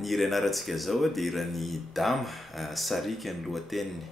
Ny hira ianarantsika izao dia hiran'i Dama, Sariaka ny lohateniny.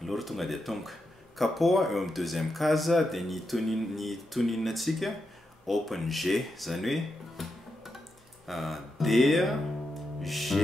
Aleo ry tonga dia tonga. Kapoha eo amin'ny deuxième case dia ny tonin- ny tonininantsika open G, izany hoe D, G,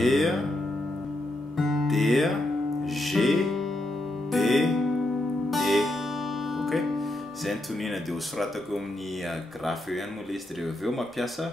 D, G, D, D. Ok? Izay ny tonina dia hosoratako eo amin'ny graphe eo ihany moa ilay izy dia rehefa avy eo mampiasa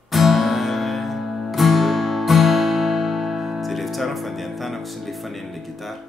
Jereo tsara ny fandehan'ny tanako sy ilay fanenon'ilay gitara.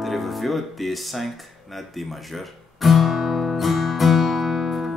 Dia rehefa avy eo D5 na D majeur.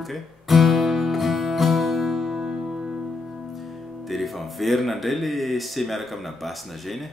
Ok? Dia rehefa miverina indray ilay C miaraka amina basse na gene.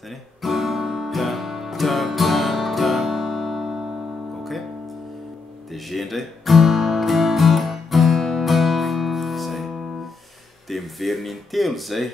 Zany hoe tra tra tra tra. Ok? Dia G indray. Izay. Dia miverina intelo izay.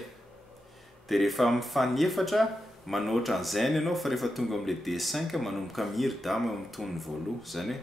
Dia rehefa amin'ny fa ny efatra, manao ohatran'izay any ianao fa rehefa tonga amin'ilay D5 manomboka mihir'Dama eo amin'ny tonony voaloha. Izany hoe.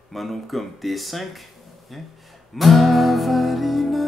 Manomboka eo amin'ny D cinq eh. Mahavariana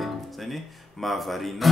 eh, izay ny hoe mahavariana,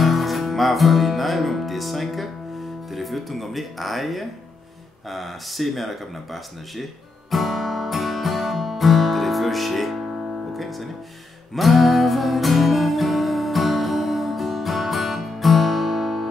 mahavariana eo amin'ny D cinq dia rehefa avy eo tonga amin'ny hoe A eh, C miaraka amina basse-na G dia rehefa avy eo G. Ok, izany hoe mahavariana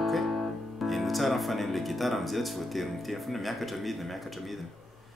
Ok, henoy tsara ny fanenon'ilay gitara amin'izay tsy voatery miteny foana, miakatra midina, miakatra midina.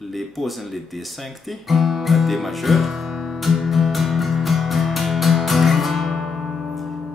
le pôzin le be cinq ty na de majeur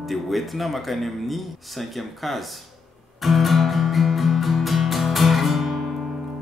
de ho entina makany amin'ny cinquième case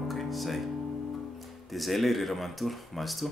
ok zay de zay lay rira manontolo mazotoa.